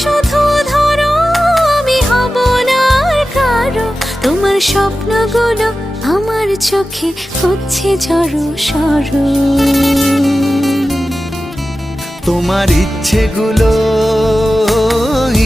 শুধু ধরো, আমি হব না কারও। তোমার স্বপ্নগুলো আমার চোখে হচ্ছে জড়ো সরো। তোমার ইচ্ছেগুলো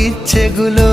ইচ্ছেগুলো,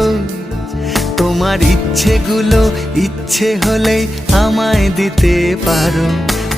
তোমার ইচ্ছেগুলো, ইচ্ছে হলেই আমায় দিতে পারো।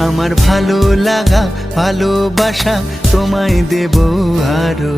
আমার ভালো লাগা, ভালোবাসা তোমায় দেব আরও।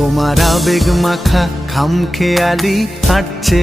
তোমার আবেগ মাখা খাম খেয়ালি হাঁটছে